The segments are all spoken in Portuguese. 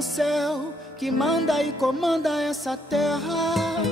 no céu que manda e comanda essa terra.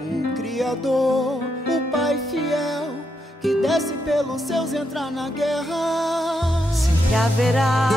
O Criador, o Pai fiel, que desce pelos seus entrar na guerra. Sempre haverá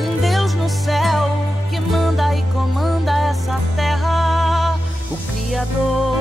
um Deus no céu que manda e comanda essa terra. O Criador,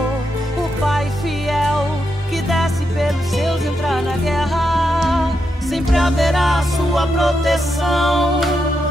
o Pai fiel, que desce pelos seus entrar na guerra. Sempre haverá sua proteção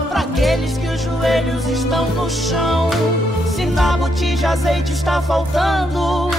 para aqueles que joelhos estão no chão. Se na botija azeite está faltando,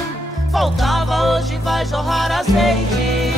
faltava hoje vai jorrar azeite.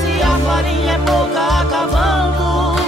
Se a farinha é pouca acabando,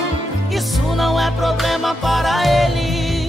isso não é problema para ele.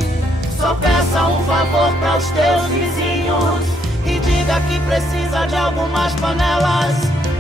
Só peça um favor para os teus vizinhos e diga que precisa de algumas panelas.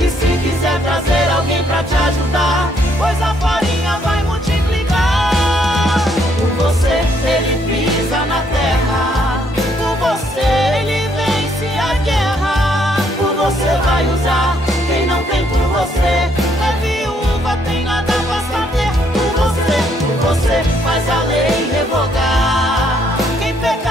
E se quiser trazer alguém para te ajudar,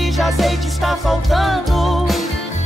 na botija azeite está faltando,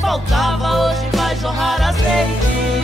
faltava hoje vai jorrar azeite.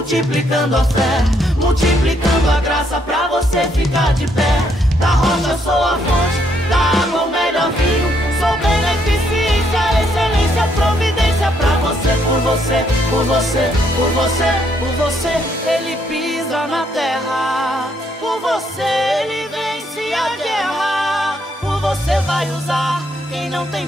Multiplicando a fé. Multiplicando a graça pra você ficar de pé. Da rocha sou a fonte, da água o melhor vinho. Sou beneficência, excelência, providência pra você, por você, por você, por você, por você. Ele pisa na terra, por você ele vence a guerra. Por você vai usar quem não tem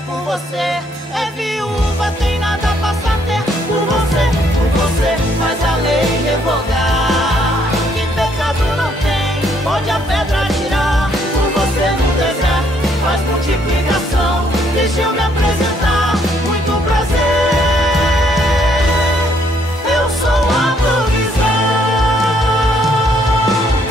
por você. É viúva, tem nada